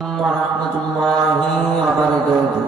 ورحمة الله وبركاته.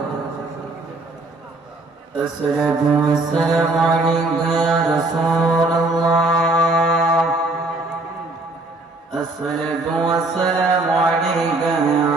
الصلاة والسلام عليك يا رسول الله. الصلاة والسلام عليك يا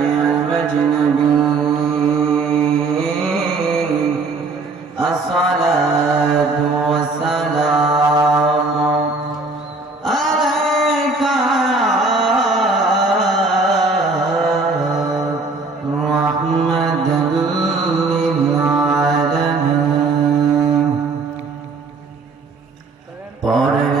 পরে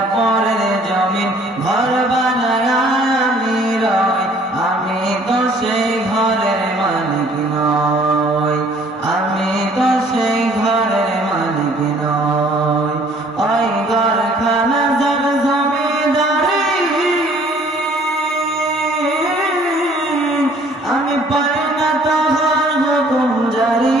আমি পাই না তাহার হুকুম জারি।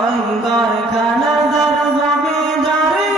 ওই গরখানা দর জমি জারি,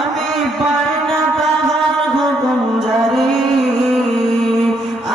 আমি পাই না তাহার হুকুম জারি।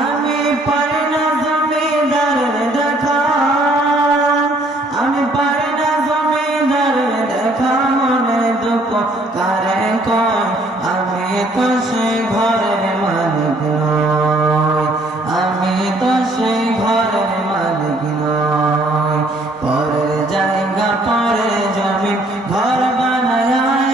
আমি পাই না জমিদার দেখা, আমি পাই না জমিদার দেখা। মনে দুঃখ কারে কয়, আমি তো সে ঘরের মালিক নয়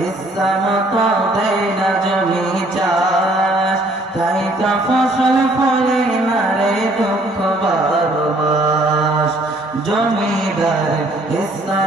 ইচ্ছা মতো দেয় না জমি চাষ, তাই তো ফসল ফলে মারে দুঃখ বারো মাস জমিদার ইচ্ছা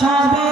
সাদা